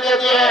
দিয়ে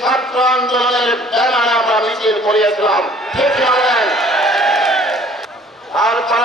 ছাত্র আন্দোলনের ব্যানারে আমরা মিছিল করিয়েছিলাম। ঠিক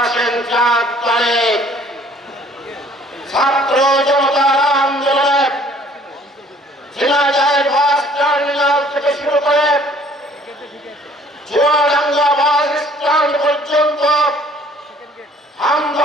আসেন চার তারিখ। ছাত্র জনতার আন্দোলনে ঝিনাইদহের বাস টার্মিনাল থেকে শুরু করে চুয়াডাঙ্গা বাস স্ট্যান্ড পর্যন্ত হামদাবাদ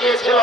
গিয়েছিল।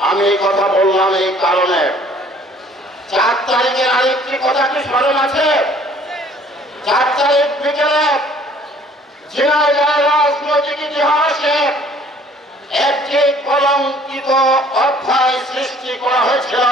আমি এই কথা বললাম এই কারণে। চার তারিখের আরেকটি কথা কি স্মরণ আছে? চার তারিখ বিকেলে রাজনৈতিক ইতিহাসে একটি কলঙ্কিত অধ্যায় সৃষ্টি করা হয়েছিল।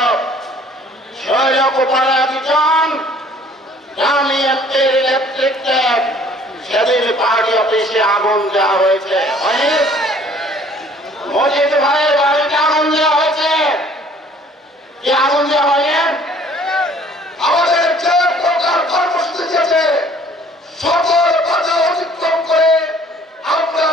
সেদিন পার্টি অফিসে আগুন দেওয়া হয়েছে? মজিদ ভাইয়ের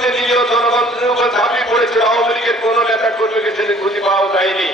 যে নিরীহ জনগণের উপর ঝাঁপিয়ে পড়েছিল আওয়ামী লীগের কোন নেতা কর্মীকে সেদিন খুঁজে পাওয়া যায়নি।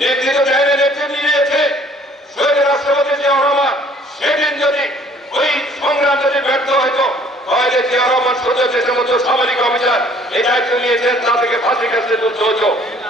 নেতৃত্ব না, নেতৃত্ব নিয়েছে। রাষ্ট্রপতি জিয়া রহমান, সেদিন যদি ওই সংগ্রাম যদি ব্যর্থ হইতো, তাহলে জিয়া রহমান সদ্য দেশের মতো সামরিক অফিসার এই দায়িত্ব নিয়েছেন, তা থেকে ফাঁসি কাছে তুলতে হতো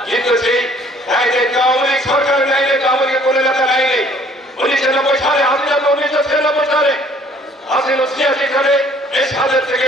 কিন্তু সেই আওয়ামী লীগ সরকার নেয় নেই আওয়ামী লীগের কোনো নেতা নেয় নেই উনিশশো নব্বই সালে, হাজিরা উনিশশো ছিয়ানব্বই সালে, হাসিনা ছিয়াশি সালে এই সালের থেকে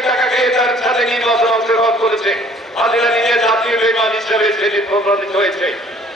জাতীয় বেমান হিসেবে সেটি প্রমাণিত হয়েছে।